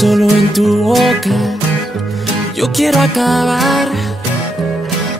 Solo en tu boca yo quiero acabar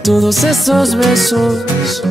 todos esos besos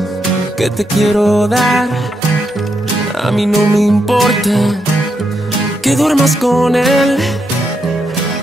que te quiero dar. A mí no me importa que duermas con él,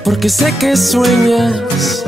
porque sé que sueñas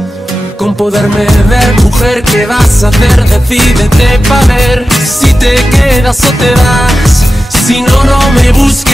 con poderme ver. Mujer, ¿qué vas a hacer? Decídete para ver si te quedas o te vas. Si no, no me busques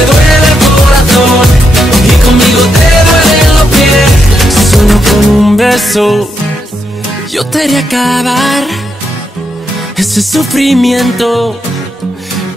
te duele el corazón y conmigo te duelen los pies. Solo con un beso yo te haré acabar ese sufrimiento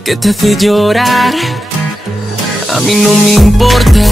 que te hace llorar. A mí no me importa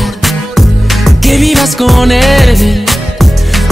que vivas con él,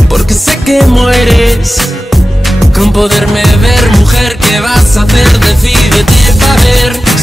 porque sé que mueres con poderme ver, mujer. ¿Qué vas a hacer? Decídete para ver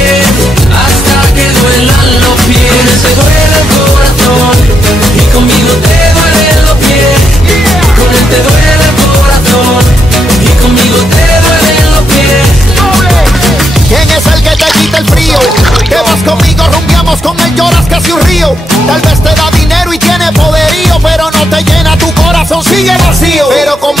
conmigo, rumbiamos con él, lloras casi un río. Tal vez te da dinero y tiene poderío, pero no te llena tu corazón, sigue vacío. Pero conmigo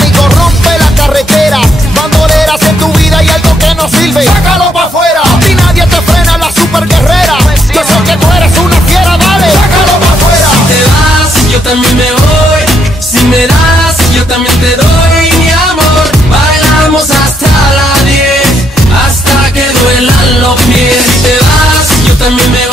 mí me